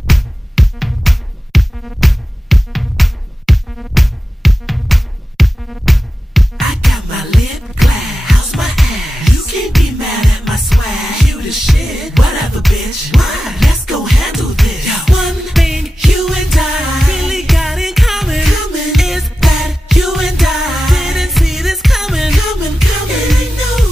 you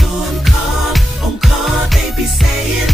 fellas on call, on call. They be saying,